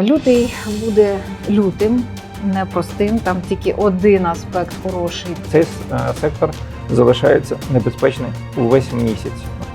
Лютий буде лютим, непростим. Там тільки один аспект хороший. Цей е, сектор залишається небезпечним увесь місяць.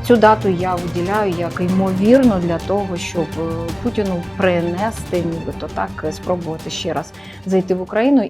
Цю дату я виділяю як ймовірно для того, щоб е, Путіну принести, нібито так спробувати ще раз зайти в Україну.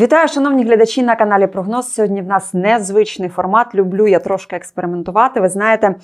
Вітаю, шановні глядачі на каналі Прогноз. Сьогодні в нас незвичний формат. Люблю я трошки експериментувати. Ви знаєте,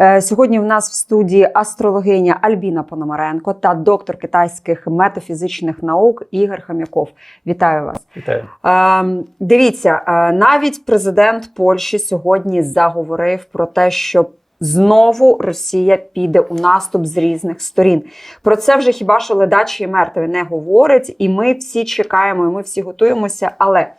е, сьогодні в нас в студії астрологиня Альбіна Пономаренко та доктор китайських метафізичних наук Ігор Хам'яков. Вітаю вас. Вітаю. Е, Дивіться, е, навіть президент Польщі сьогодні заговорив про те, що знову Росія піде у наступ з різних сторін. Про це вже хіба що ледачі і мертві не говорять, і ми всі чекаємо, і ми всі готуємося. Але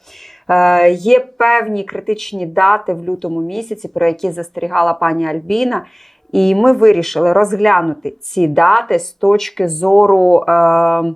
е, є певні критичні дати в лютому місяці, про які застерігала пані Альбіна. І ми вирішили розглянути ці дати з точки зору. Е,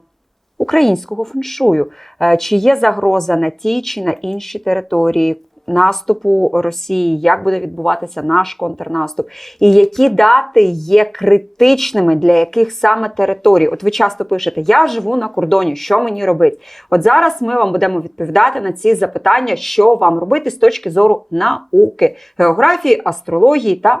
Українського феншую, Е, чи є загроза на тій чи на іншій території наступу Росії, як буде відбуватися наш контрнаступ, і які дати є критичними для яких саме територій? От ви часто пишете: Я живу на кордоні, що мені робити? От зараз ми вам будемо відповідати на ці запитання, що вам робити з точки зору науки, географії, астрології та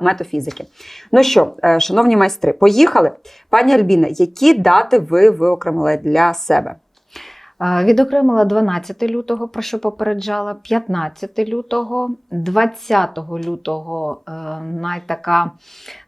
метафізики. Ну що, е, шановні майстри, поїхали. Пані Альбіна, які дати ви виокремили для себе? Відокремила 12 лютого, про що попереджала, 15 лютого, 20 лютого е, найтака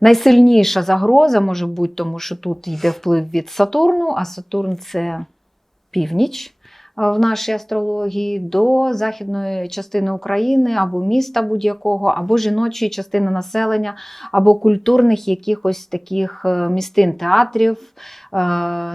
найсильніша загроза може бути, тому що тут йде вплив від Сатурну, а Сатурн це північ в нашій астрології до західної частини України або міста будь-якого, або жіночої частини населення, або культурних якихось таких е, містин театрів, е,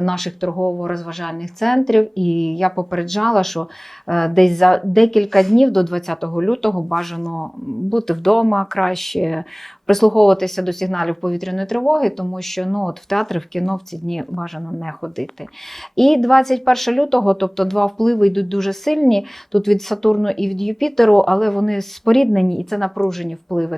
наших торгово-розважальних центрів. І я попереджала, що е, десь за декілька днів до 20 лютого бажано бути вдома краще. Прислуховуватися до сигналів повітряної тривоги, тому що ну от в театри, в кіно в ці дні бажано не ходити. І 21 лютого, тобто два впливи йдуть дуже сильні. Тут від Сатурну і від Юпітеру, але вони споріднені і це напружені впливи.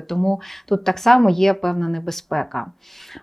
Тому тут так само є певна небезпека.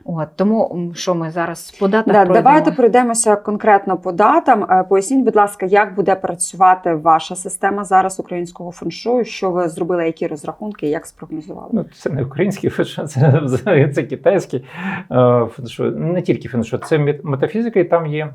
От тому що ми зараз по датах Да, пройдемо? давайте пройдемося конкретно по датам. Е, Поясніть, будь ласка, як буде працювати ваша система зараз українського феншую? Що ви зробили, які розрахунки, як спрогнозували? Ну, це не український феншуй, це взагалі це китайський е, феншуй. Не тільки феншуй, це метафізика, і там є.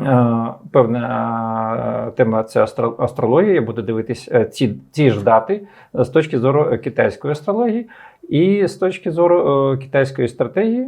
е, Певна е, тема це астро- астрологія. Я буду дивитись ці, ці ж дати з точки зору китайської астрології і з точки зору китайської стратегії,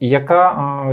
яка,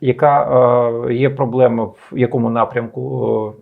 яка є проблема в якому напрямку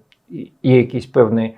є якісь певні е,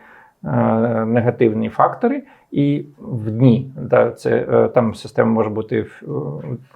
негативні фактори, і в дні. Да, це, е, там система може бути в,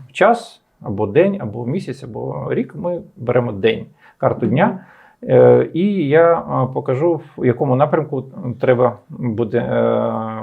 в час, або день, або місяць, або рік. Ми беремо день, карту дня. Е, І я е, покажу, в якому напрямку треба буде е,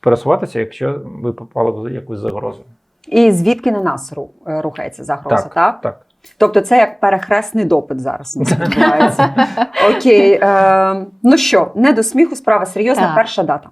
пересуватися, якщо ви попали в якусь загрозу. І звідки на нас е, рухається загроза? Так, Так, так. Тобто це як перехресний допит зараз у. Окей, е, ну що, не до сміху, справа серйозна. Так. Перша дата.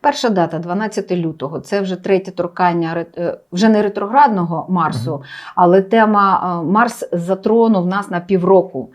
Перша дата 12 лютого. Це вже третє торкання е, вже не ретроградного Марсу, але тема е, Марс затронув нас на півроку.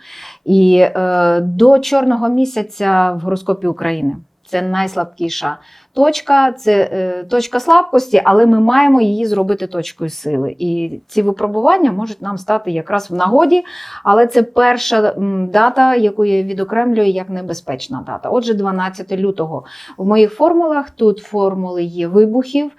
І е, до чорного місяця в гороскопі України. Це найслабкіша точка, це е, точка слабкості, але ми маємо її зробити точкою сили. І ці випробування можуть нам стати якраз в нагоді, але це перша дата, яку я відокремлюю як небезпечна дата. Отже, 12 лютого. В моїх формулах тут формули є вибухів,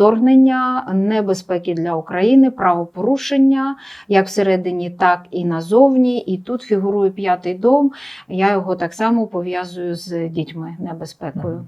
вторгнення, небезпеки для України, правопорушення, як всередині, так і назовні. І тут фігурує п'ятий дом. Я його так само пов'язую з дітьми небезпекою.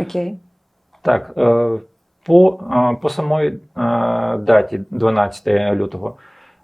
Окей. Так, е, по, е, по самої е, даті 12 лютого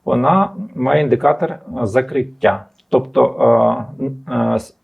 вона має індикатор закриття. Тобто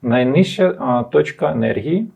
найнижча точка енергії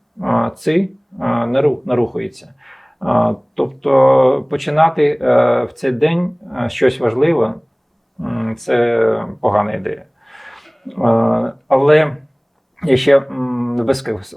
ци не рухається. Тобто починати е, в цей день е, щось важливе це погана ідея. Е, Але ще м,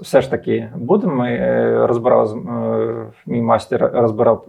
все ж таки буде. Ми розбирали е, мій майстер розбирав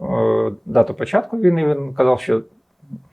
дату початку війни. Він казав, що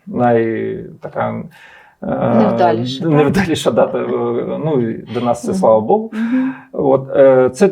най така. Невдаліша, невдаліша дата. Ну до нас це слава Богу. От це,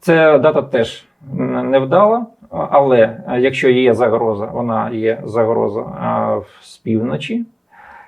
ця дата теж невдала, але е, якщо є загроза, вона є загроза е, з півночі,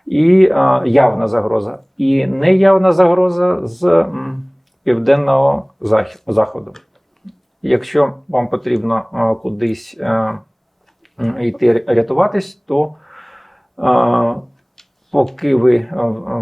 і е, явна загроза, і неявна загроза з південного заходу. Якщо вам потрібно е, кудись е, йти рятуватись, то е, поки ви е,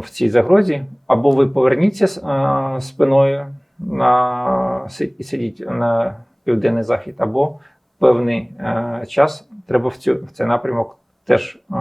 в- цій загрозі, або ви поверніться е, спиною на сидіть на південний захід, або певний е, час треба в цю в цей напрямок теж е,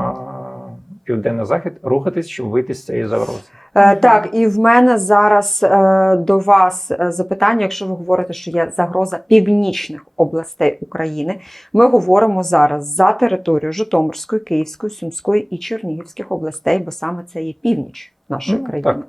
південний захід рухатись, щоб вийти з цієї загрози. Е, Так, і в мене зараз до вас запитання, якщо ви говорите, що є загроза північних областей України. Ми говоримо зараз за територію Житомирської, Київської, Сумської і Чернігівських областей, бо саме це є північ нашої країни. так.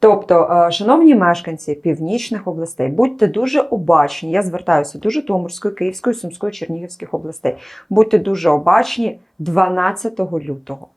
Тобто, е, шановні мешканці північних областей, будьте дуже обачні. Я звертаюся до Житомирської, Київської, Сумської, Чернігівських областей. Будьте дуже обачні 12 лютого.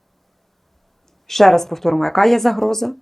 Ще раз повторимо, яка є загроза? Е,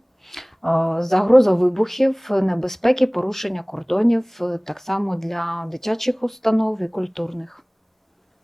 Загроза вибухів, небезпеки, порушення кордонів е, так само для дитячих установ і культурних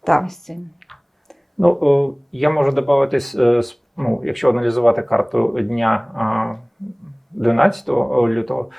Так. місцин. Ну, я можу додати, ну, якщо аналізувати карту дня 12 лютого,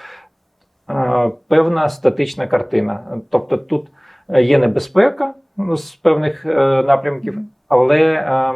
певна статична картина. Тобто тут е, є небезпека ну, з певних е, напрямків, але е,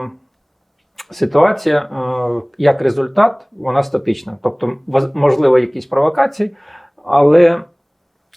ситуація, е, як результат, вона статична. Тобто, можливо, якісь провокації, але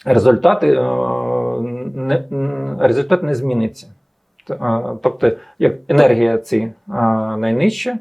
результати, е, не, результат не зміниться. Тобто, як енергія ці найнижча,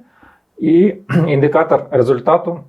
і індикатор результату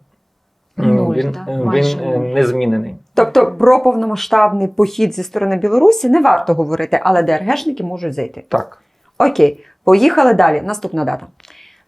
Нуль, він, так, він майже е, не змінений. Тобто про повномасштабний похід зі сторони Білорусі не варто говорити, але ДРГшники можуть зайти. Так. Окей, поїхали далі. Наступна дата.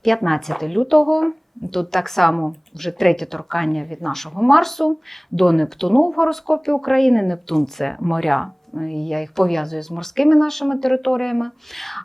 15 лютого. Тут так само вже третє торкання від нашого Марсу до Нептуну в гороскопі України. Нептун це моря. Е, Я їх пов'язую з морськими нашими територіями.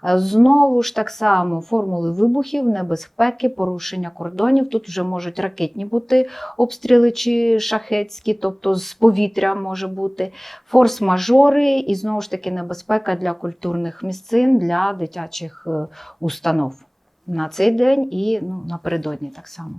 Е, Знову ж так само формули вибухів, небезпеки, порушення кордонів. Тут вже можуть ракетні бути обстріли чи шахетські, тобто з повітря може бути форс-мажори, і знову ж таки небезпека для культурних місцин, для дитячих е, установ на цей день і ну, напередодні так само.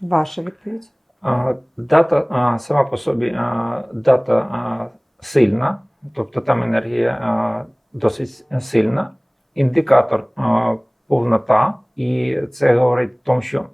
Ваша відповідь. А, Дата а, сама по собі а, дата а, сильна, тобто там енергія досить сильна. Індикатор повнота, і це говорить в тому, що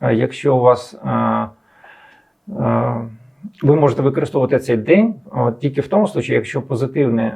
якщо у вас ви можете використовувати цей день тільки в тому випадку, якщо позитивний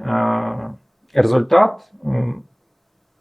результат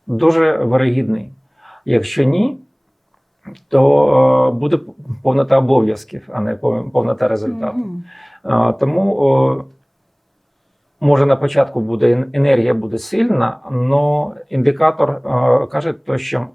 дуже вирогідний. Якщо ні, то е, буде повнота обов'язків, а не пов- повнота результату. Е, Тому може на початку буде енергія буде сильна, але індикатор е, каже, то, що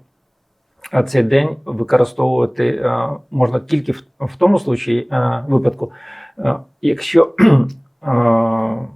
е, цей день використовувати е, можна тільки в, в тому случаї, е, випадку, е, якщо е,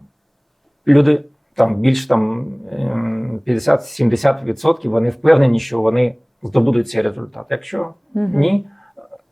люди там більш там ем, 50-70% вони впевнені, що вони здобудуть цей результат. Якщо ні,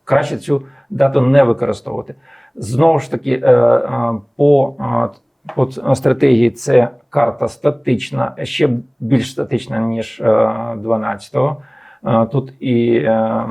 краще цю дату не використовувати. Знову ж таки, по, е, по ц- стратегії це карта статична, ще більш статична, ніж 12-го. Е, Тут і е,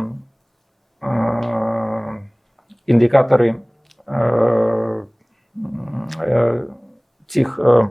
е, індикатори е, е, цих е,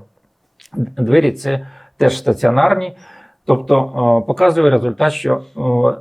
двері це теж стаціонарні. Тобто е, показує результат, що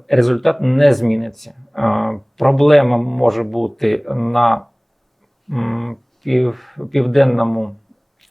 е, результат не зміниться. Е, Проблема може бути на м, пів, південному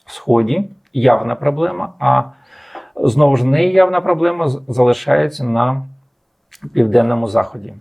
сході, явна проблема, а знову ж неявна проблема залишається на південному заході.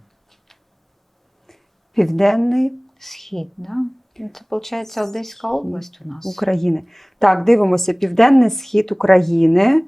Південний Схід, да? Ну, Це виходить Одеська область у нас. України. Так, дивимося, південний схід України. Е,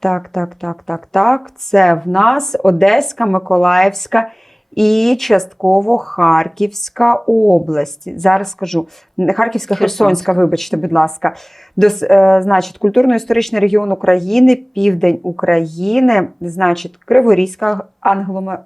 так, так, так, так, так. Це в нас Одеська, Миколаївська і частково Харківська область. Зараз скажу Харківська, Херсонська. Вибачте, будь ласка. Дос, е, значить, культурно-історичний регіон України, південь України, значить, Криворізька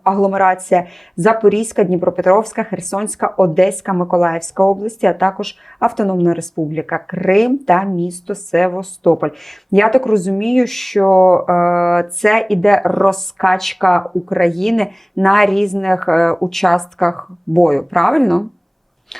агломерація, Запорізька, Дніпропетровська, Херсонська, Одеська, Миколаївська області, а також Автономна Республіка Крим та місто Севастополь. Я так розумію, що е, це іде розкачка України на різних е, участках бою. Правильно?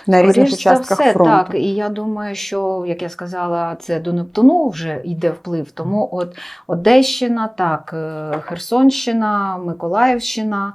На різних участках все, фронту. так. І я думаю, що, як я сказала, це до Нептуну вже йде вплив. Тому от Одещина, так, е, Херсонщина, Миколаївщина,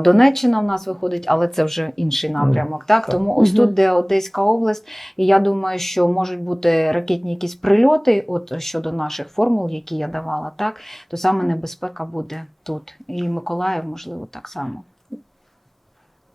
Донеччина в нас виходить, але це вже інший напрямок. Так? так. Тому ось тут, де Одеська область, і я думаю, що можуть бути ракетні якісь прильоти, от щодо наших формул, які я давала, так, то саме небезпека буде тут. І Миколаїв, можливо, так само.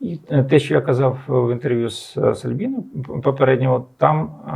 І е, те, що я казав в інтерв'ю з е, Сальбіною попередньо, там е,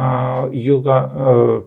юга,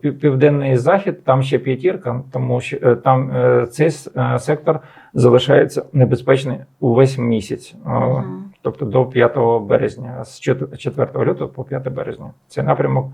е, південний захід, там ще п'ятірка, тому що е, там е, цей е, сектор залишається небезпечний увесь місяць, е, Мгм. тобто до 5 березня, з 4 лютого по 5 березня. Цей напрямок,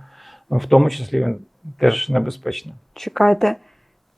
в тому числі, він теж небезпечний. Чекайте.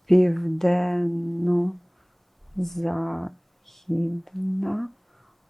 Південно-західна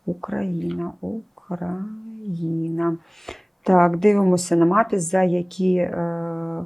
Україна. Україна. Так, дивимося на мапі, за які е,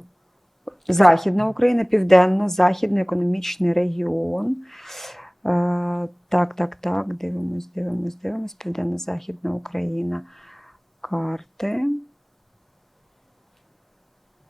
Західна Україна, Південно-Західний економічний регіон. Е, так, так, так. Дивимось, дивимось, дивимось. Південно-Західна Україна. Карти.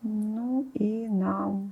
Ну і нам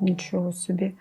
нічого собі.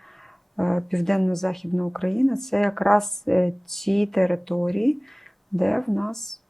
Е, Південно-Західна Україна це якраз е, ті території, де в нас.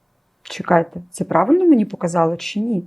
Чекайте, це правильно мені показало чи ні?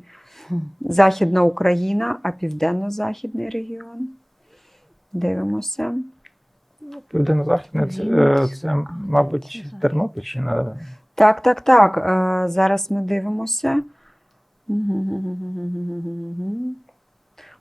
Західна Україна, а південно-західний регіон. Дивимося. Південно-західне це, е, це, мабуть, Тернопільщина. Так, так, так. Е, Зараз ми дивимося.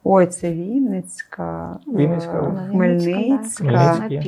Ой, це Вінницька, е, Вінницька. Хмельницька, Хмельницька.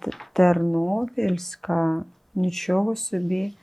Т- Тернопільська, нічого собі,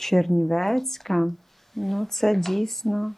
Чернівецька. Ну, це дійсно,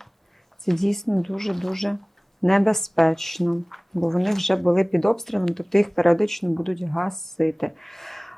це дійсно дуже-дуже небезпечно, бо вони вже були під обстрілом, тобто їх періодично будуть гасити.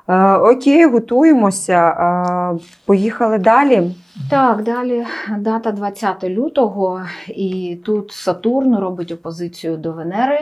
Е, окей, готуємося. Е, поїхали далі. Так, далі дата 20 лютого, і тут Сатурн робить опозицію до Венери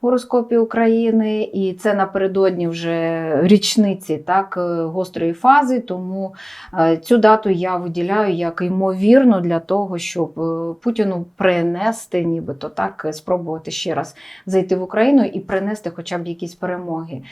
у гороскопі України, і це напередодні вже річниці так, е, гострої фази. Тому е, цю дату я виділяю як ймовірну для того, щоб е, Путіну принести, нібито так, спробувати ще раз зайти в Україну і принести хоча б якісь перемоги.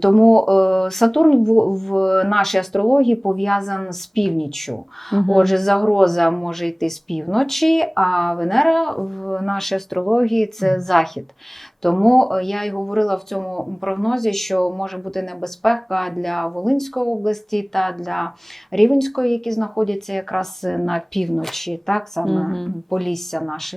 Тому Сатурн в, в нашій астрології пов'язаний з північчю. Отже, загроза може йти з півночі, а Венера в нашій астрології це захід. Тому е, я й говорила в цьому прогнозі, що може бути небезпека для Волинської області та для Рівенської, які знаходяться якраз на півночі, так саме Мгм. Полісся наше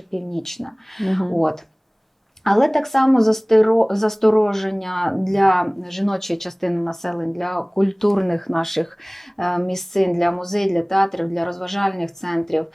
північне. Мгм. От. Але так само застороження для жіночої частини населення, для культурних наших е, місцин, для музеїв, для театрів, для розважальних центрів,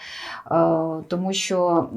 Е, тому що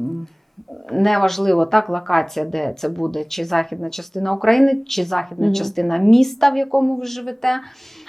неважливо так локація, де це буде, чи західна частина України, чи західна Мгм. частина міста, в якому ви живете.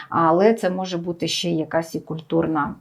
Але це може бути ще якась і культурна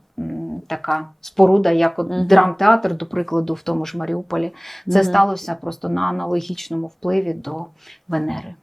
така споруда, як от Мгм. драмтеатр, до прикладу, в тому ж Маріуполі. Це Мгм. сталося просто на аналогічному впливі до Венери.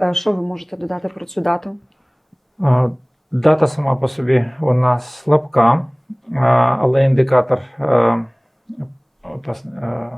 Е, Що ви можете додати про цю дату? Дата сама по собі вона слабка, е, але індикатор е, от, власне,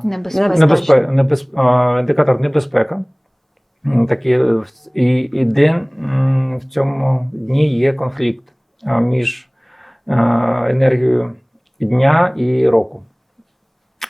е, Небезпечно. небезпе, е, індикатор небезпека. Такі, і, і де в цьому дні є конфлікт між е, енергією дня і року.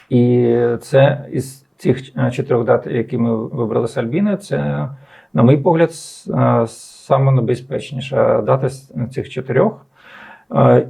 І це із цих е, чотирьох дат, які ми вибрали з Альбіни, це, на мій погляд, е, саме небезпечніша дата з цих чотирьох.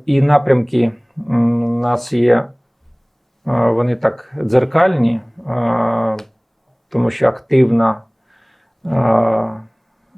І напрямки у нас є, вони так дзеркальні, тому що активна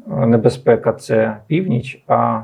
небезпека це північ, а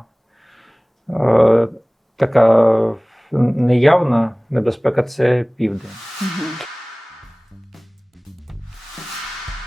Така неявна небезпека це південь.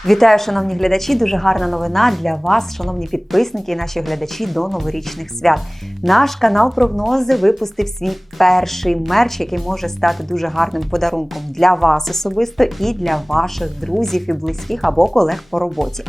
Вітаю, шановні глядачі. Дуже гарна новина для вас, шановні підписники і наші глядачі до новорічних свят. Наш канал прогнози випустив свій перший мерч, який може стати дуже гарним подарунком для вас особисто і для ваших друзів і близьких або колег по роботі.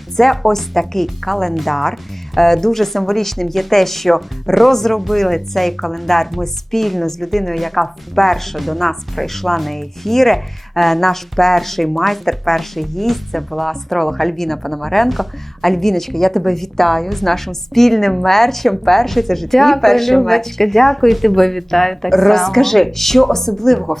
Це ось такий календар. Е, Дуже символічним є те, що розробили цей календар ми спільно з людиною, яка вперше до нас прийшла на ефіри. Е, Наш перший майстер, перший гість це була астролог Альбіна Пономаренко. Альбіночка, я тебе вітаю з нашим спільним мерчем. Перший це ж твій Дякую, перший мерч. Дякую тебе, вітаю так само. Розкажи, що особливого в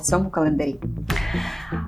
цьому календарі?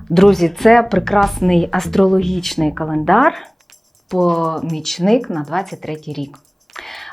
Друзі, це прекрасний астрологічний календар, помічник на 23 рік.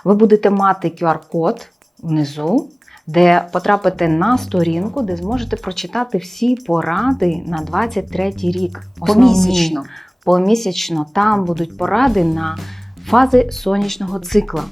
Ви будете мати QR-код внизу, де потрапите на сторінку, де зможете прочитати всі поради на 23 рік. Основні. Помісячно. Помісячно там будуть поради на фази сонячного цикла.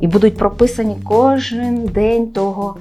І будуть прописані кожен день того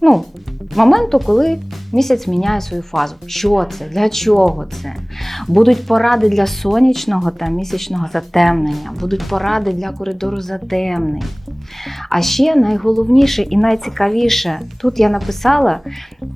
ну, моменту, коли місяць міняє свою фазу. Що це? Для чого це? Будуть поради для сонячного та місячного затемнення, будуть поради для коридору затемнень. А ще найголовніше і найцікавіше, тут я написала е,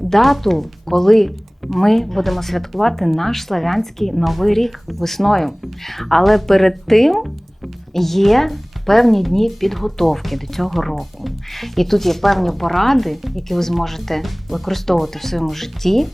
дату, коли ми будемо святкувати наш славянський новий рік весною. Але перед тим є певні дні підготовки до цього року. І тут є певні поради, які ви зможете використовувати в своєму житті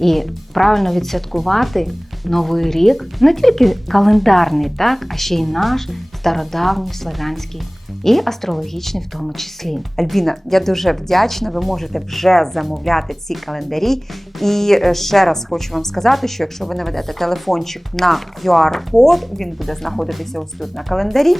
і правильно відсвяткувати новий рік, не тільки календарний, так, а ще й наш стародавній славянський і астрологічний в тому числі. Альбіна, я дуже вдячна. Ви можете вже замовляти ці календарі. І е, ще раз хочу вам сказати, що якщо ви наведете телефончик на QR-код, він буде знаходитися ось тут на календарі.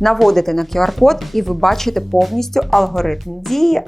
Наводите на QR-код, і ви бачите повністю алгоритм дії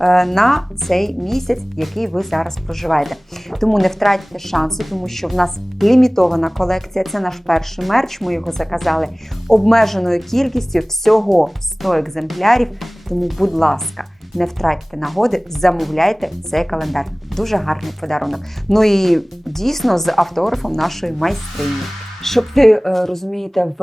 на цей місяць, який ви зараз проживаєте. Тому не втратьте шансу, тому що в нас лімітована колекція. Це наш перший мерч. Ми його заказали обмеженою кількістю всього 100 екземплярів. Тому, будь ласка, не втратьте нагоди, замовляйте цей календар. Дуже гарний подарунок. Ну і дійсно з автографом нашої майстрині. Щоб ви е, розумієте, в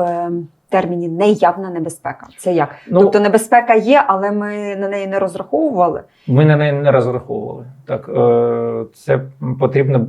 е, терміні неявна небезпека. Це як? Ну, тобто небезпека є, але ми на неї не розраховували. Ми на неї не розраховували. Так, е, це потрібно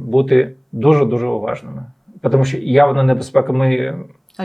бути дуже дуже уважними. Тому що явна небезпека ми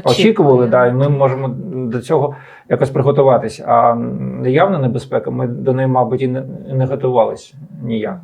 очікували, да, і ми можемо до цього якось приготуватися. А неявна небезпека, ми до неї, мабуть, і не, не готувалися ніяк.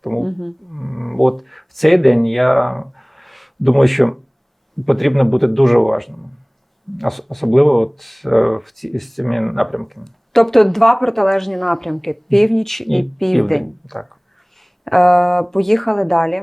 Тому м, от в цей день я думаю, що потрібно бути дуже уважним. Особливо от, е, в ці, з цими напрямками. Тобто два протилежні напрямки: північ і, південь. Так. Е, поїхали далі.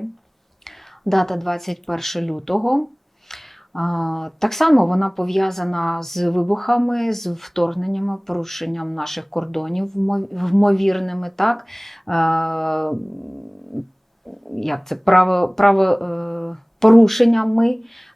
Дата 21 лютого. А, Так само вона пов'язана з вибухами, з вторгненнями, порушенням наших кордонів вмо- вмовірними, так? Е, Як це право, право е, порушеннями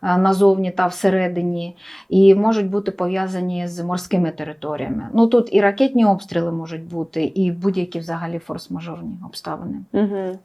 е, назовні та всередині, і можуть бути пов'язані з морськими територіями. Ну тут і ракетні обстріли можуть бути, і будь-які взагалі форс-мажорні обставини. Угу.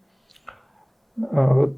Е,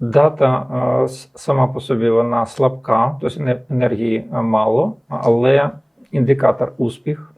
Дата е, сама по собі вона слабка, тобто енергії мало, але індикатор успіх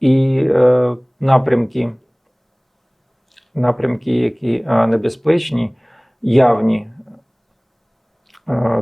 і напрямки, напрямки, які небезпечні, явні,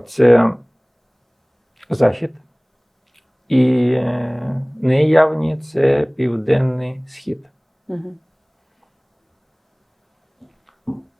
це захід, і е, неявні це південний схід. Угу.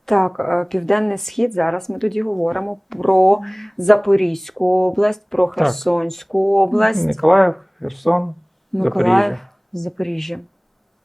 Так, е, південний схід. Зараз ми тоді говоримо про Запорізьку область, про Херсонську область, Миколаїв, Херсон, Миколаїв, Запоріжжя.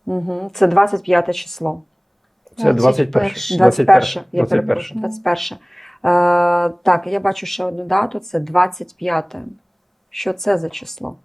Угу. Це 25 число. Це 21. 21. 21. Я 21. перепрошую, 21. Е, так, я бачу ще одну дату, це 25. Що це за число?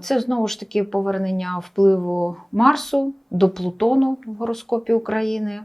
Це знову ж таки повернення впливу Марсу до Плутону в гороскопі України.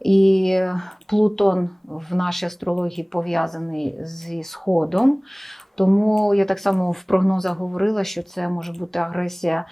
І Плутон в нашій астрології пов'язаний зі Сходом. Тому я так само в прогнозах говорила, що це може бути агресія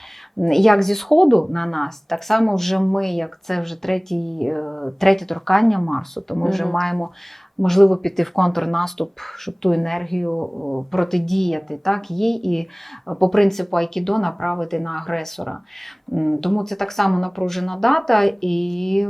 як зі сходу на нас, так само вже ми, як це вже третій, е, третє торкання Марсу, то ми вже Мгм. маємо можливо піти в контрнаступ, щоб ту енергію протидіяти так їй і е, по принципу Айкідо направити на агресора. Тому це так само напружена дата, і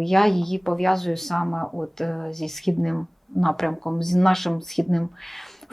я її пов'язую саме от е, зі східним напрямком, з нашим східним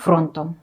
фронтом.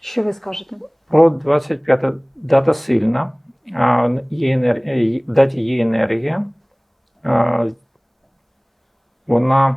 Що ви скажете? Про 25 дата сильна. а, Є енергія, в даті є енергія. Вона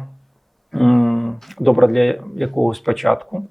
добра для якогось початку.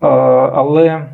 Але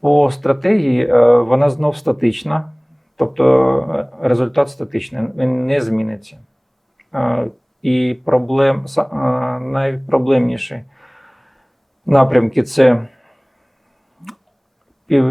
по стратегії е, вона знов статична, тобто е, результат статичний, він не зміниться. І проблем, найпроблемніші напрямки це пів,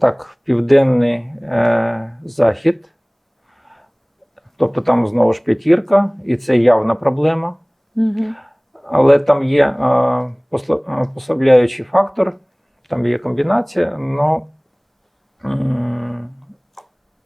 так, південний е, захід. Тобто там знову ж п'ятірка, і це явна проблема. Угу. Але там є е, е, послабляючий фактор, там є комбінація, але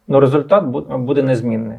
ну, результат буде незмінний.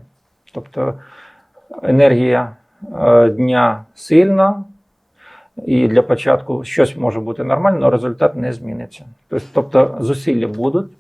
Тобто енергія е, дня сильна, і для початку щось може бути нормально, але результат не зміниться. Тобто, тобто зусилля будуть,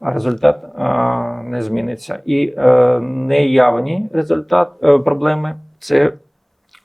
а результат е, не зміниться. І е, неявні результат, е, проблеми це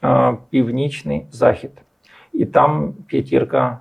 е, північний захід. І там п'ятірка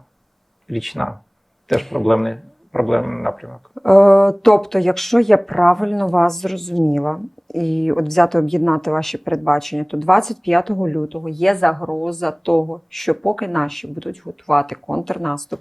річна. Теж проблемний, проблемний напрямок. Е, тобто, якщо я правильно вас зрозуміла, і от взяти об'єднати ваші передбачення, то 25 лютого є загроза того, що поки наші будуть готувати контрнаступ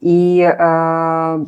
і е,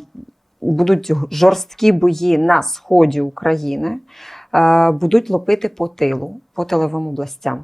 будуть жорсткі бої на сході України, е, будуть лопити по тилу, по тиловим областям.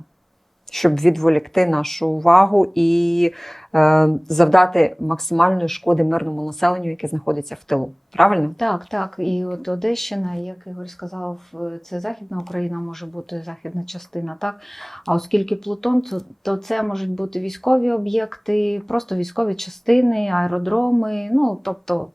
Щоб відволікти нашу увагу і е, завдати максимальної шкоди мирному населенню, яке знаходиться в тилу. Правильно? Так, так. І от Одещина, як Ігор сказав, це Західна Україна може бути західна частина, так. А оскільки Плутон, то, то це можуть бути військові об'єкти, просто військові частини, аеродроми. Ну тобто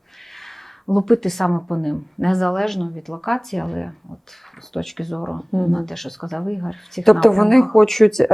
лупити саме по ним, незалежно від локації, але от з точки зору Мгм. на те, що сказав Ігор, в цих Тобто вони хочуть. Е,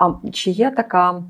а чи є така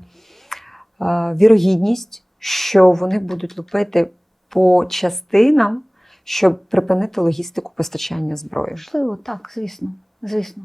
е, вірогідність, що вони будуть лупити по частинам, щоб припинити логістику постачання зброї? Можливо, так, звісно, звісно.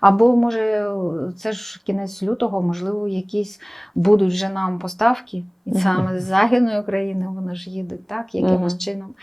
Або може, це ж кінець лютого, можливо, якісь будуть вже нам поставки, і саме з Західної України вони ж їдуть так, якимось чином.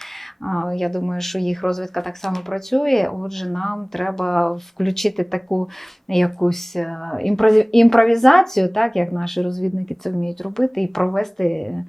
Я думаю, що їх розвідка так само працює. Отже, нам треба включити таку якусь е, імпрові- імпровізацію, так як наші розвідники це вміють робити, і провести е,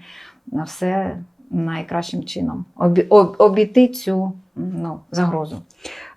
все найкращим чином. Обі- об- Обійти цю ну, загрозу.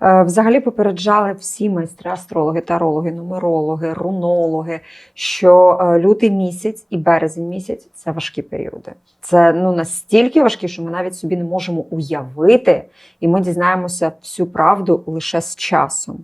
Е, Взагалі попереджали всі майстри, астрологи, тарологи, нумерологи, рунологи, що е, лютий місяць і березень місяць це важкі періоди. Це ну настільки важкі, що ми навіть собі не можемо уявити, і ми дізнаємося всю правду лише з часом.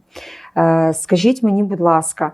Е, Скажіть мені, будь ласка,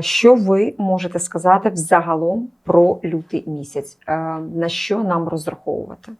що ви можете сказати взагалом про лютий місяць? Е, На що нам розраховувати?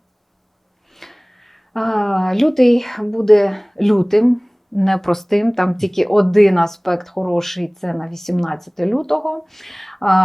Лютий буде лютим, непростим. Там тільки один аспект хороший це на 18 лютого.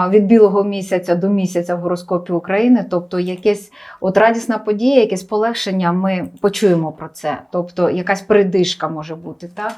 Від білого місяця до місяця в гороскопі України. Тобто, якесь от радісна подія, якесь полегшення, ми почуємо про це. Тобто, якась передишка може бути. так?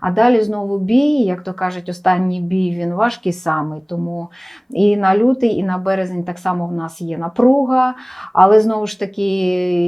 А далі знову бій, як то кажуть, останній бій він важкий самий. Тому і на лютий, і на березень так само в нас є напруга. Але знову ж таки,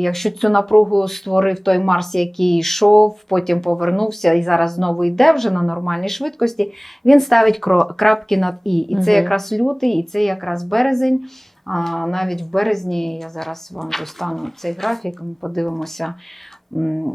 якщо цю напругу створив той Марс, який йшов, потім повернувся і зараз знову йде вже на нормальній швидкості, він ставить крапки над І. І це Мгм. якраз лютий, і це якраз березень. А навіть в березні я зараз вам достану цей графік, ми подивимося.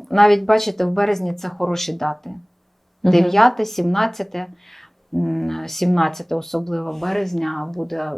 Навіть бачите, в березні це хороші дати. 9, 17, 17 особливо березня буде.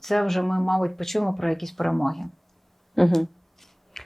Це вже ми, мабуть, почуємо про якісь перемоги. Угу.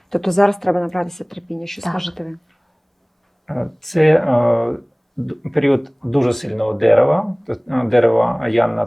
Тобто зараз треба набратися терпіння. Що Так. скажете ви? Е, Це е, період дуже сильного дерева, дерева Ян на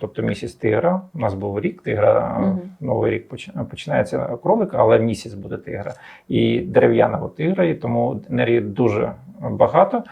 тобто місяць тигра. У нас був рік тигра, Мгм. новий рік починається кролика, але місяць буде тигра. І дерев'яного тигра, і тому енергії дуже багато.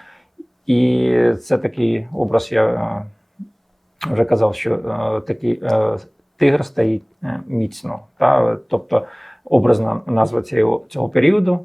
І це такий образ, я вже казав, що такий тигр стоїть е, міцно. Та? Тобто образна назва цього, цього періоду.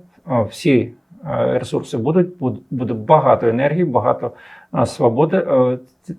Всі ресурси будуть, буде багато енергії, багато е, свободи. Е,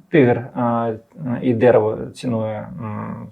Тигр е, і дерево цінує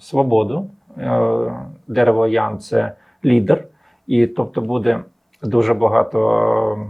свободу. Е, Дерево Ян це лідер, і тобто буде дуже багато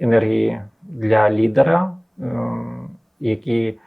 енергії для лідера, який е,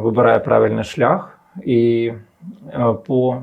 вибирає правильний шлях. І е, по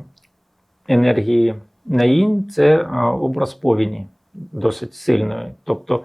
енергії Наїнь це е, образ повіні досить сильної. Тобто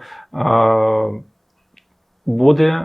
буде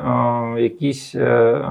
якийсь е,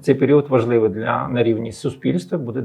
цей період важливий для на рівні суспільства, буде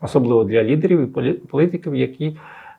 особливо для лідерів і полі- політиків, які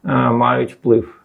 е, мають вплив.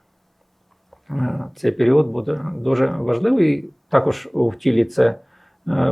Е, Цей період буде дуже важливий. Також у тілі це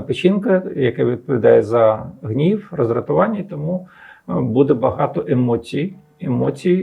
печінка, яка відповідає за гнів, роздратування, тому буде багато емоцій, емоцій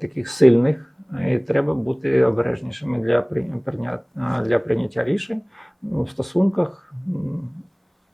таких сильних, і треба бути обережнішими для прийняття прийня- для прийняття рішень в стосунках.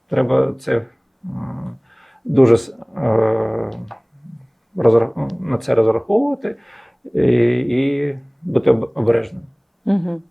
Треба це дуже на це розраховувати і бути обережним. Угу.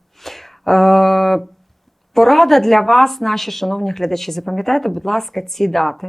Е, порада для вас, наші шановні глядачі. Запам'ятайте, будь ласка, ці дати.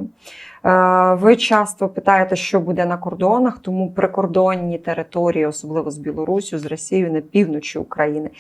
Е, ви часто питаєте, що буде на кордонах, тому прикордонні території, особливо з Білорусю, з Росією, на півночі України.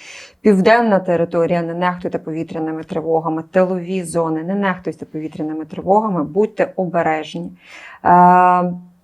Південна територія, не нехтуйте повітряними тривогами, тилові зони, не нехтуйте повітряними тривогами, будьте обережні.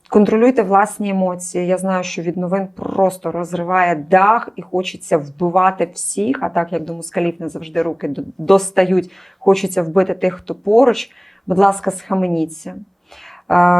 Контролюйте власні емоції. Я знаю, що від новин просто розриває дах і хочеться вбивати всіх. А так як до москалів не завжди руки достають, хочеться вбити тих, хто поруч. Будь ласка, схаменіться.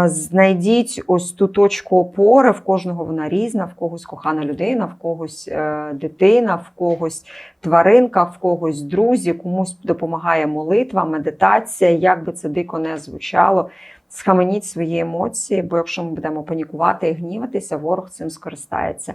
Знайдіть ось ту точку опори. В кожного вона різна, в когось кохана людина, в когось е, дитина, в когось тваринка, в когось друзі, комусь допомагає молитва, медитація. Як би це дико не звучало, схаменіть свої емоції, бо якщо ми будемо панікувати і гніватися, ворог цим скористається.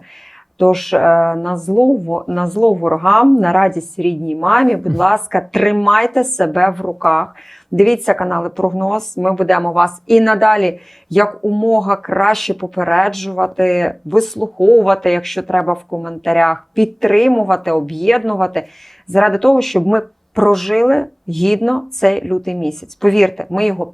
Тож е, на зло, на зло ворогам, на радість рідній мамі, будь ласка, тримайте себе в руках. Дивіться канали Прогноз. Ми будемо вас і надалі як умога краще попереджувати, вислуховувати, якщо треба в коментарях, підтримувати, об'єднувати заради того, щоб ми прожили гідно цей лютий місяць. Повірте, ми його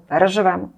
переживемо.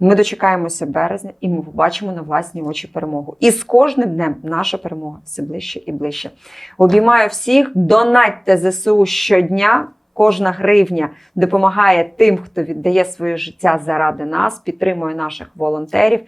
Ми дочекаємося березня, і ми побачимо на власні очі перемогу. І з кожним днем наша перемога все ближче і ближче. Обіймаю всіх, донатьте ЗСУ щодня. Кожна гривня допомагає тим, хто віддає своє життя заради нас, підтримує наших волонтерів.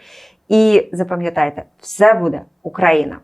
І запам'ятайте, все буде Україна!